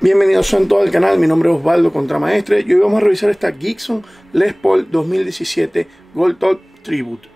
Bienvenidos a todos al canal, mi nombre es Osvaldo Contramaestre y hoy vamos a revisar esta Gibson Les Paul 2017 Gold Top Tribute.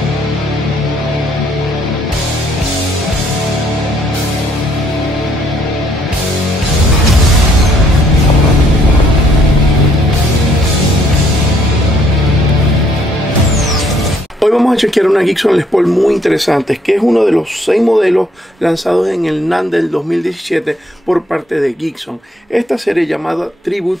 Chequear una Gibson Les Paul muy interesante, que es uno de los seis modelos lanzados en el NAN del 2017 por parte de Gibson. Esta serie llamada Tribute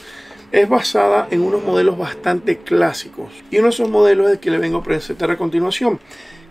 es basada en unos modelos bastante clásicos. Y uno de esos modelos es el que le vengo a presentar a continuación,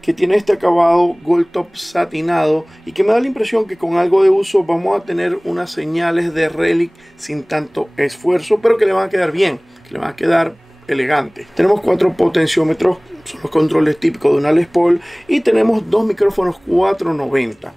que tiene este acabado gold top satinado y que me da la impresión que con algo de uso vamos a tener unas señales de relic sin tanto esfuerzo, pero que le van a quedar bien, que le van a quedar elegante. Tenemos cuatro potenciómetros, son los controles típicos de una Les Paul y tenemos dos micrófonos 490.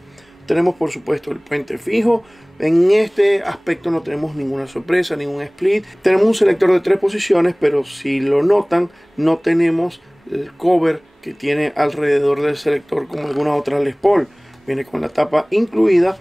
Tenemos por supuesto el puente fijo. En este aspecto no tenemos ninguna sorpresa, ningún split. Tenemos un selector de tres posiciones, pero si lo notan, no tenemos el cover que tiene alrededor del selector como alguna otra Les Paul. Viene con la tapa incluida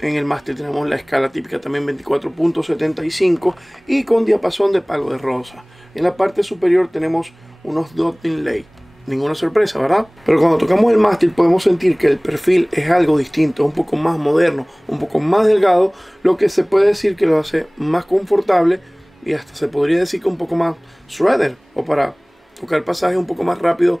en el máster tenemos la escala típica también 24.75 y con diapasón de palo de rosa. En la parte superior tenemos unos dot inlay. Ninguna sorpresa, ¿verdad? Pero cuando tocamos el mástil podemos sentir que el perfil es algo distinto, un poco más moderno, un poco más delgado, lo que se puede decir que lo hace más confortable y hasta se podría decir que un poco más shredder o para tocar pasaje un poco más rápido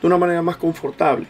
de una manera más confortable.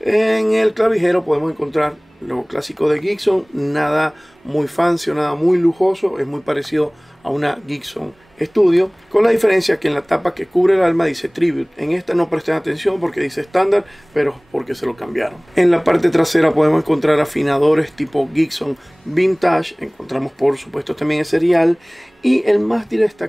En el clavijero podemos encontrar lo clásico de Gibson, nada muy fancy o nada muy lujoso, es muy parecido a una Gibson Studio, con la diferencia que en la tapa que cubre el alma dice Tribute. En esta no presten atención porque dice estándar, pero porque se lo cambiaron. En la parte trasera podemos encontrar afinadores tipo Gibson Vintage, encontramos por supuesto también el serial y el mástil está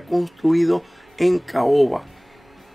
construido en caoba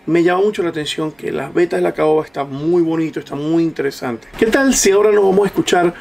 me llama mucho la atención que las vetas de la caoba está muy bonito, está muy interesante. ¿Qué tal si ahora nos vamos a escuchar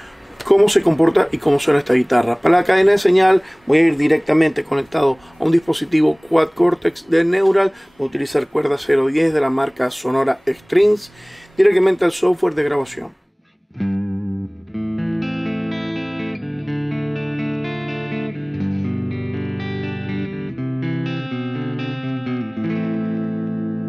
cómo se comporta y cómo suena esta guitarra? Para la cadena de señal voy a ir directamente conectado a un dispositivo Quad Cortex de Neural, voy a utilizar cuerda 010 de la marca Sonora Strings, directamente al software de grabación.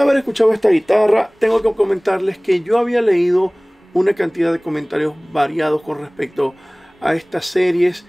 De haber escuchado esta guitarra, tengo que comentarles que yo había leído una cantidad de comentarios variados con respecto a estas series.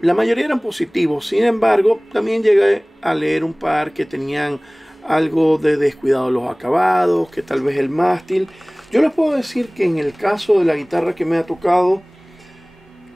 La mayoría eran positivos, sin embargo, también llegué a leer un par que tenían algo de descuidado los acabados, que tal vez el mástil. Yo les puedo decir que en el caso de la guitarra que me ha tocado,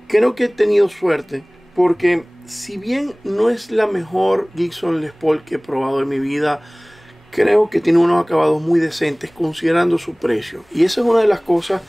creo que he tenido suerte, porque si bien no es la mejor Gibson Les Paul que he probado en mi vida, creo que tiene unos acabados muy decentes considerando su precio. Y esa es una de las cosas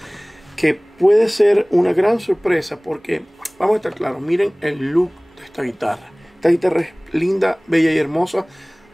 que puede ser una gran sorpresa porque, vamos a estar claros, miren el look de esta guitarra. Esta guitarra es linda, bella y hermosa,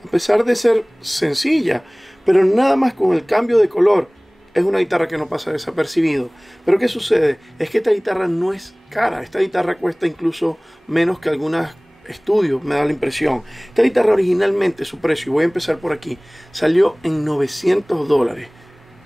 a pesar de ser sencilla, pero nada más con el cambio de color. Es una guitarra que no pasa desapercibido. Pero ¿qué sucede? Es que esta guitarra no es cara. Esta guitarra cuesta incluso menos que algunas estudios, me da la impresión. Esta guitarra originalmente, su precio, y voy a empezar por aquí, salió en 900 dólares.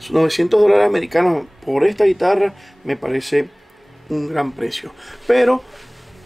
900 dólares americanos por esta guitarra me parece un gran precio. Pero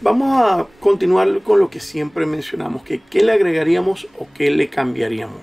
vamos a continuar con lo que siempre mencionamos, que qué le agregaríamos o qué le cambiaríamos.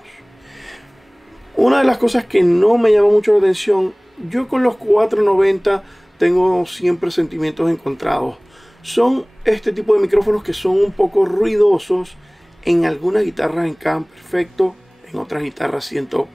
Una de las cosas que no me llama mucho la atención, yo con los 490 tengo siempre sentimientos encontrados. Son este tipo de micrófonos que son un poco ruidosos. En algunas guitarras encajan perfecto, en otras guitarras siento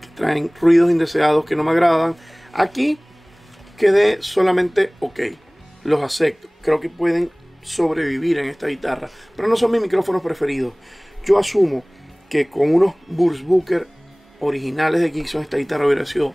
que traen ruidos indeseados que no me agradan. Aquí quedé solamente ok, los acepto. Creo que pueden sobrevivir en esta guitarra, pero no son mis micrófonos preferidos. Yo asumo que con unos Burst Booker originales de Gibson esta guitarra hubiera sido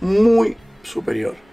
muy superior.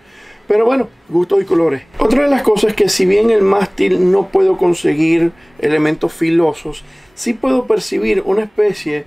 Pero bueno, gustos y colores. Otra de las cosas es que si bien el mástil no puedo conseguir elementos filosos, sí puedo percibir una especie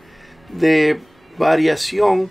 de variación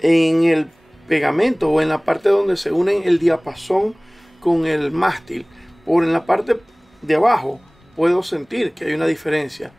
en el pegamento o en la parte donde se unen el diapasón con el mástil. Por en la parte de abajo puedo sentir que hay una diferencia.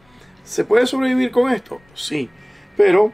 ¿Se puede sobrevivir con esto? Sí, pero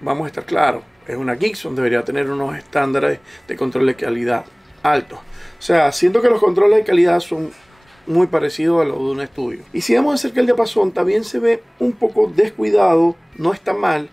vamos a estar claros, es una Gibson, debería tener unos estándares de control de calidad altos. O sea, siento que los controles de calidad son muy parecidos a los de un estudio. Y si vemos acerca del diapasón, también se ve un poco descuidado, no está mal,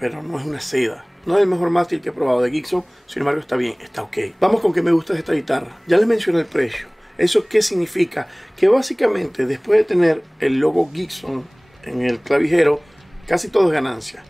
pero no es una seda. No es el mejor mástil que he probado de Gibson, sin embargo está bien, está ok. Vamos con que me gusta de esta guitarra. Ya les mencioné el precio. ¿Eso qué significa? Que básicamente después de tener el logo Gibson en el clavijero, casi todo es ganancia.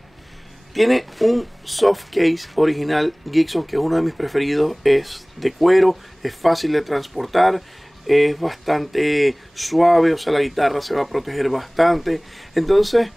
Tiene un soft case original Gibson que es uno de mis preferidos. Es de cuero, es fácil de transportar, es bastante suave, o sea la guitarra se va a proteger bastante. Entonces,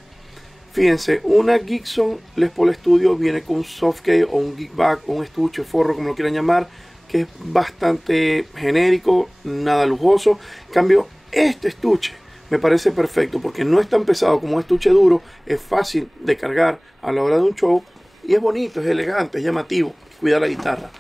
fíjense, una Gibson Les Paul Studio viene con un soft case o un gigback o un estuche, forro como lo quieran llamar, que es bastante genérico, nada lujoso. En cambio, este estuche me parece perfecto porque no es tan pesado como un estuche duro, es fácil de cargar a la hora de un show y es bonito, es elegante, es llamativo, cuida la guitarra.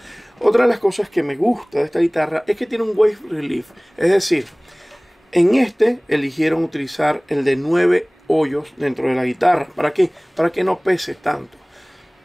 Otra de las cosas que me gusta de esta guitarra es que tiene un wave relief, es decir, en este eligieron utilizar el de 9 hoyos dentro de la guitarra. ¿Para qué? Para que no pese tanto.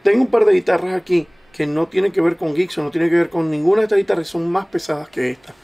Tengo un par de guitarras aquí que no tienen que ver con Gibson, no tienen que ver con ninguna de estas guitarras, son más pesadas que esta.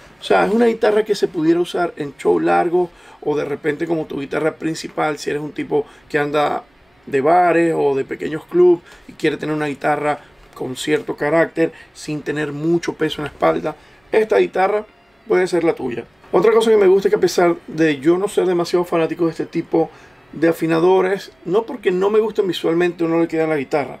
Sea, es una guitarra que se pudiera usar en show largo o de repente como tu guitarra principal si eres un tipo que anda de bares o de pequeños clubes y quiere tener una guitarra con cierto carácter sin tener mucho peso en la espalda. Esta guitarra puede ser la tuya. Otra cosa que me gusta es que a pesar de yo no ser demasiado fanático de este tipo de afinadores, no porque no me gusten visualmente o no le queda la guitarra,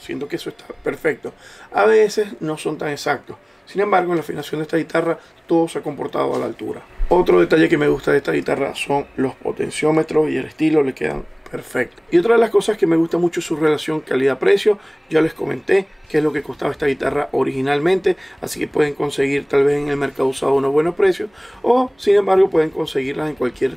siento que eso está perfecto. A veces no son tan exactos. Sin embargo, en la afinación de esta guitarra todo se ha comportado a la altura. Otro detalle que me gusta de esta guitarra son los potenciómetros y el estilo le quedan perfecto. Y otra de las cosas que me gusta mucho es su relación calidad-precio. Ya les comenté qué es lo que costaba esta guitarra originalmente, así que pueden conseguir tal vez en el mercado usado unos buenos precios o sin embargo pueden conseguirlas en cualquier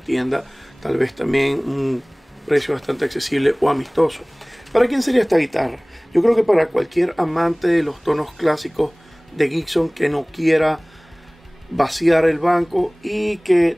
tienda, tal vez también un precio bastante accesible o amistoso. ¿Para quién sería esta guitarra? Yo creo que para cualquier amante de los tonos clásicos de Gibson que no quiera vaciar el banco y que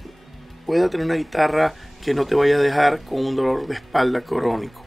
pueda tener una guitarra que no te vaya a dejar con un dolor de espalda crónico.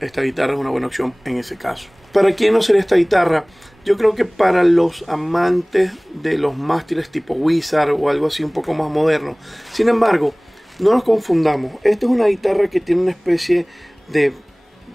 Esta guitarra es una buena opción en ese caso. ¿Para quién no sería esta guitarra? Yo creo que para los amantes de los mástiles tipo Wizard o algo así un poco más moderno. Sin embargo, no nos confundamos. Esta es una guitarra que tiene una especie de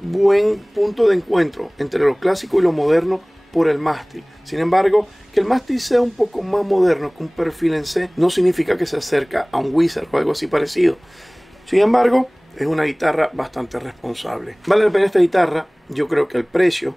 buen punto de encuentro entre lo clásico y lo moderno por el mástil. Sin embargo, que el mástil sea un poco más moderno que un perfil en C no significa que se acerca a un Wizard o algo así parecido. Sin embargo, es una guitarra bastante responsable. Vale la pena esta guitarra, yo creo que el precio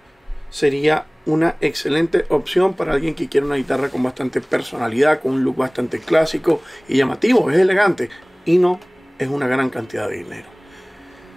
sería una excelente opción para alguien que quiere una guitarra con bastante personalidad, con un look bastante clásico y llamativo, es elegante y no es una gran cantidad de dinero.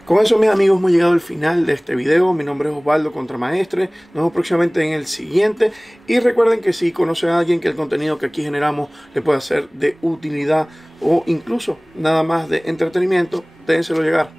Con eso mis amigos hemos llegado al final de este video. Mi nombre es Osvaldo Contramaestre. Nos vemos próximamente en el siguiente. Y recuerden que si conocen a alguien que el contenido que aquí generamos le puede ser de utilidad o incluso nada más de entretenimiento, déjenselo llegar.